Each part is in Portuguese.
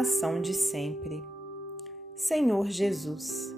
oração de sempre. Senhor Jesus,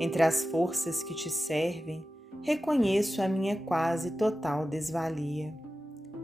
entre as forças que te servem, reconheço a minha quase total desvalia.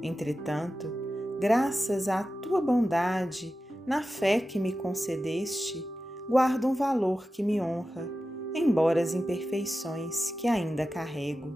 Entretanto, graças à tua bondade, na fé que me concedeste, guardo um valor que me honra, embora as imperfeições que ainda carrego.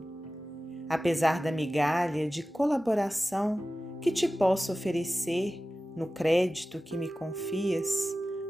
Apesar da migalha de colaboração que te posso oferecer no crédito que me confias,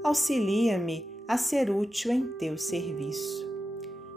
auxilia-me a ser útil em teu serviço.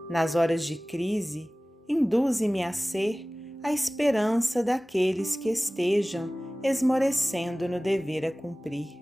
Nas horas de crise, induze-me a ser a esperança daqueles que estejam esmorecendo no dever a cumprir.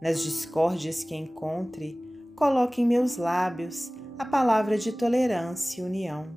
Nas discórdias que encontre, coloque em meus lábios a palavra de tolerância e união.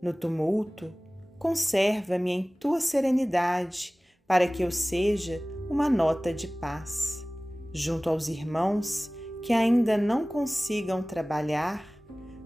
No tumulto, conserva-me em tua serenidade, para que eu seja uma nota de paz. Junto aos irmãos, que ainda não consigam trabalhar,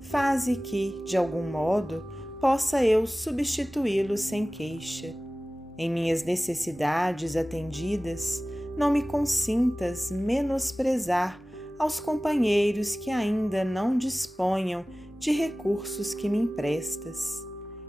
faze que, de algum modo, possa eu substituí-lo sem queixa. Em minhas necessidades atendidas, não me consintas menosprezar aos companheiros que ainda não disponham de recursos que me emprestas.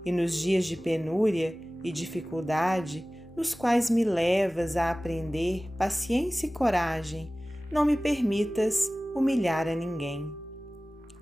E nos dias de penúria e dificuldade, nos quais me levas a aprender paciência e coragem, não me permitas humilhar a ninguém.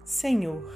Senhor,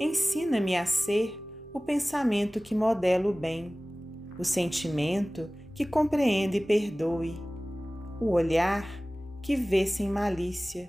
ensina-me a ser o pensamento que modela o bem, o sentimento que compreende e perdoe, o olhar que vê sem malícia,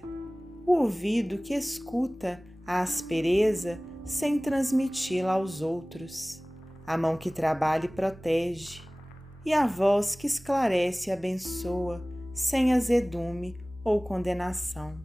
o ouvido que escuta a aspereza sem transmiti-la aos outros, a mão que trabalha e protege, e a voz que esclarece e abençoa sem azedume ou condenação.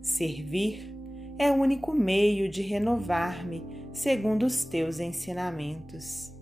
Servir é o único meio de renovar-me segundo os teus ensinamentos.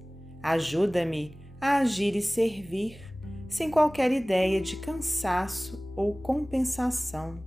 Ajuda-me a agir e servir sem qualquer ideia de cansaço ou compensação.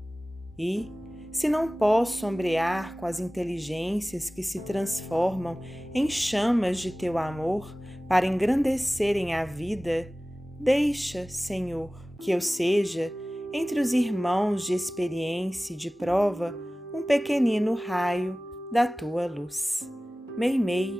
E, se não posso sombrear com as inteligências que se transformam em chamas de teu amor para engrandecerem a vida, deixa, Senhor, que eu seja entre os irmãos de experiência e de prova, um pequenino raio da tua luz. Meimei,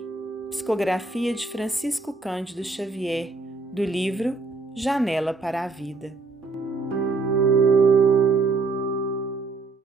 psicografia de Francisco Cândido Xavier, do livro Janela para a Vida.